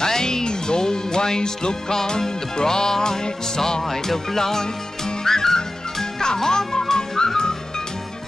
And always look on the bright side of life. Come on.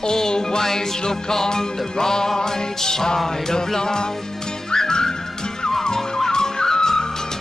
Always look on the right side of life.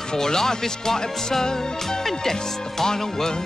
For life is quite absurd, and death's the final word.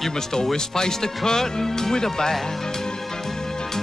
You must always face the curtain with a bow.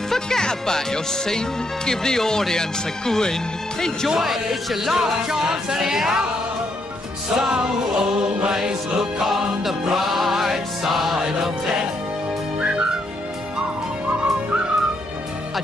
Forget about your scene, give the audience a grin. Enjoy it, it's your last chance anyhow. So always look on the bright side of death.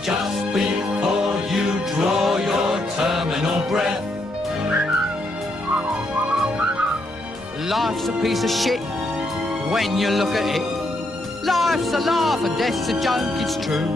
Just before you draw your terminal breath. Life's a piece of shit when you look at it. Life's a laugh and death's a joke, it's true.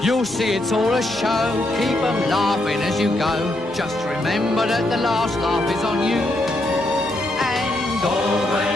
You'll see it's all a show, keep 'em laughing as you go. Just remember that the last laugh is on you. And always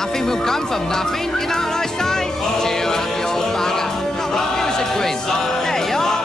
Nothing will come from nothing, you know what I say? Cheer up, you old bugger. Give us a grin. There you are.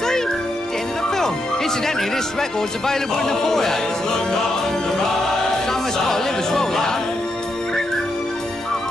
See? The end of the film. Incidentally, this record's available in the foyer. Someone's got to live as well, you know.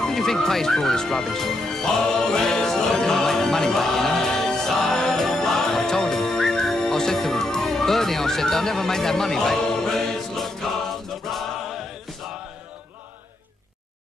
Who do you think pays for all this rubbish? Always look make the money back, you know. I told him. I said to him, Bernie, I said, they'll never make that money back.